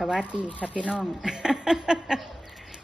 สวัสดีครับพี่น้อง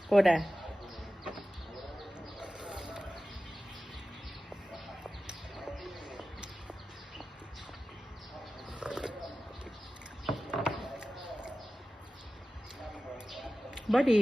โกดะบ่ดี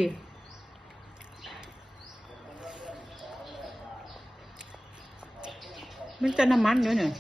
มันจะน้ำมันอยู่เนี่ย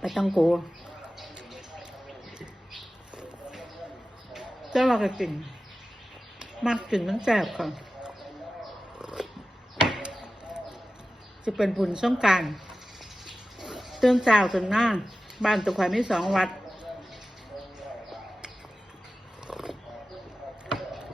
ไปตังโก จ้าว่าก็กินมากกินมันแสบค่ะจะเป็นบุญสงการเตือนเจ้าจนหน้า บ้านตุกควายมีสองวัด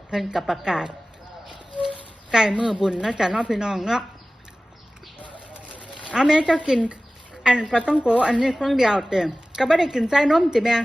เพิ่นกับประกาศใกล้มือบุญนะจ้ะน้องพี่น้องเนาะเอาแม่เจ้ากิน อันปลาต้องโก อันนี้เครื่องเดียวเต็มก็ไม่ได้กินไส้นมจิแม่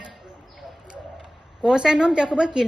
โกใส่นมเจ้าก็ไม่กิน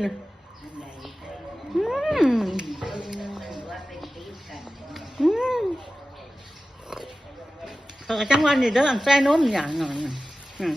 อืมอืมเขาก็จังวันนี้เด้ออันใส่นมอย่างหน่อยอืม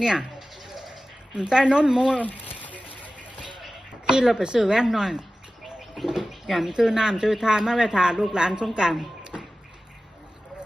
เนี่ยอันใส่นมโมที่เราไปซื้อแว่งหน่อย อย่างซื้อน้ำซื้อทามาไปทาลูกหลานสงกราร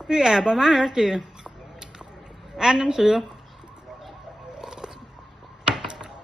พี่แอบประมาณแล้วสิอ่านหนังสือ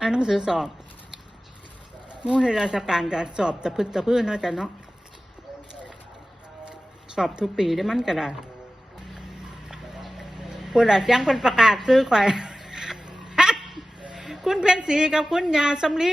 อ่านหนังสือสอบมู่ให้ราชการจะสอบตะพึดตะพื้นเนาะจ้ะเนาะสอบทุกปีได้มันก็ได้คุณอาจยังคนประกาศซื้อข่อย คุณเพนสีกับคุณยาสำลี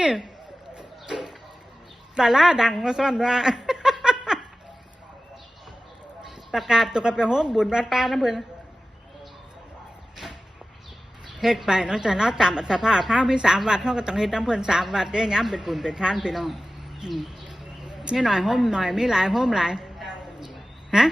ตาล่าดังมาซ่อนว่า ประกาศตัวกันไปโฮมบุญวัดป้าน้ำเพื่อน เฮ็ดไปเนาะจ้ะเนาะตามอัตภาพถ้ามีสามวัดเท่าก็ต้องเฮ็ดน้ำเพิ่นสามวัดได้ย้ำเป็นบุญเป็นท่านพี่น้องนี่หน่อยห่มหน่อยมีหลายห่มหลายฮะ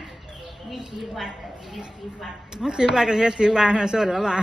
มีชีวัดมีชีวัดสิบวัดก็เฮ็ดสิบวัดฮาโซดแล้วว่า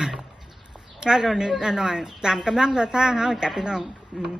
ถ้าตอนนี้หน่อยตามกำลังศรัทธาเฮาจับพี่น้อง อืม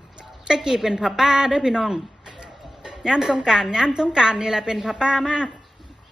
ตะกี้เป็นผ้าป้าเด้อพี่น้องย้ำสงการย้ำสงการนี่แหละเป็นผ้าป้ามาก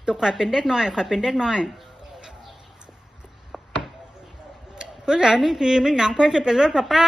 ตัวข่อยเป็นเด็กน้อยข่อยเป็นเด็กน้อย ผู้ชายมีทีไมีหนังเพื่อจะเป็นรถผ้าป้า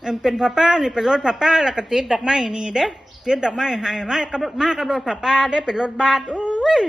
เอิ่มเป็นผ้าป้านี่เป็นรถผ้าป้าแล้วก็ติดดอกไม้นี่เด้ติดดอกไม้ให้มากับมากับรถผ้าป้าได้เป็นรถบาสอุ้ย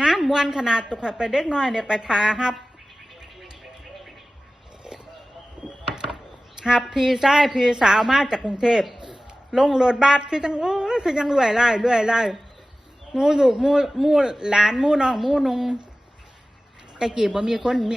งามมวนขนาดตุกไปเด็กน้อยเนี่ยไปทาครับหับพี่ชายพี่สาวมาจากกรุงเทพลงรถบัสคือจังโอ้ยคือจังรวยไล่รวยไล่มูลูกมูมูหลานมูน้องมูนุงแต่กี้บ่มีคนมี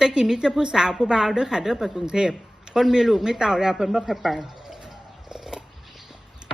ต่กี้มีแต่ผู้สาวผู้บ่าวเด้อค่ะเด้อไปกรุงเทพคนมีลูกไมีเต่าแล้วเพิ่นบ่ค่อยไป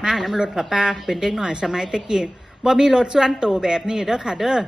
มาน้ำรถผ้าป้าเป็นเด็กหน่อยสมัยตะกี้บ่มีรถส่วนตัวแบบนี้เด้อค่ะ เด้อ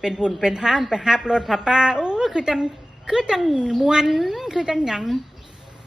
เป็นบุญเป็นท่านไปฮับรถผ้าป้าโอ้คือจังคือจังมวนคือจังหยัง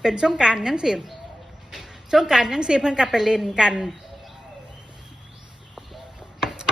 เป็นช่วงการยังสิช่วงการยังสิเพิ่นกลับไปเล่นกัน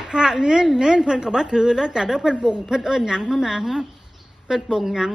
พระเน้นเน้นเพิ่นกับว่าถือแล้วแต่เด้อเพิ่นปรุงเพิ่นเอิ้นหยังเข้ามาฮะ พิ่นปรุงยัง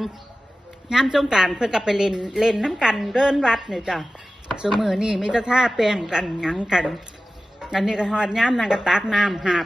ยามช่วงการเพิ่นกลับไปเล่นเล่นน้ำกันเดินวัดเนี่ยจ้ะสมือนี่มีแต่ท่าแป้งกันยังกัน อันนี้ก็ฮอดยามนางก็ตักน้ำหาบ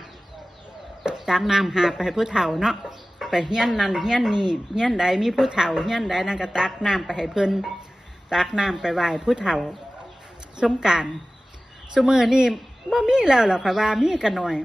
ตักน้ำหาบไปให้ผู้เฒ่าเนาะไปเฮี้ยนนั่นเฮี้ยนนี่เฮี้ยนใดมีผู้เฒ่าเฮี้ยนใดนางก็ตักน้ำไปให้เพิ่นตักน้ำไปไหว้ผู้เฒ่าสงการสมือนี่บ่มีแล้วหรอกค่ะว่ามีกันหน่อย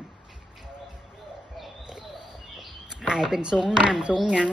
ขายเป็นสงน้ำสงยัง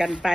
กันไป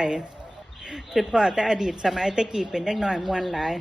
คือพ่อแต่อดีตสมัยแตะกี้เป็นเด็กน้อยมวนหลาย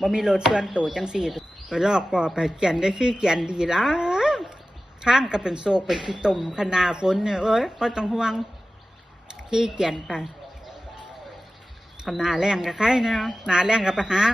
บ่มีรถส่วนตัวจังสี่ไปลอกปอไปแก่นได้ชื่อแก่นดีละข้างก็เป็นโศกเป็นที่ตุ่มคนาฝนเนี่ยเอ้ยก็ต้องห่วงที่แก่นไปทำนาแรงกับใครนะหนาแรงกับปะฮะ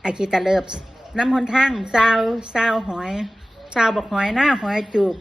ไอคีตะเลิบน้ำหนทางซาวซาวหอยซาวบอกหอยหน้าหอยจูบ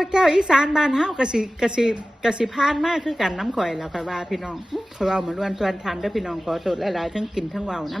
โอ๊ยพวกเจ้าอีสานบ้านเฮากะสิกะสิกะสิพานมากคือกันน้ำข่อยแล้วค่อยว่าพี่น้องข่อยว่าเหมือนวันตวนทันเด้อพี่น้องขอโทษหลายๆทั้งกินทั้งเว้าน้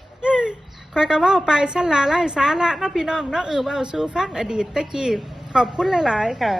ำข่อยก็เว้าไปสั้นลาไล่สาระเนาะพี่น้องเนาะเออเว้าสู่ฟังอดีตตะกี้ขอบคุณหลาย ๆ ค่ะ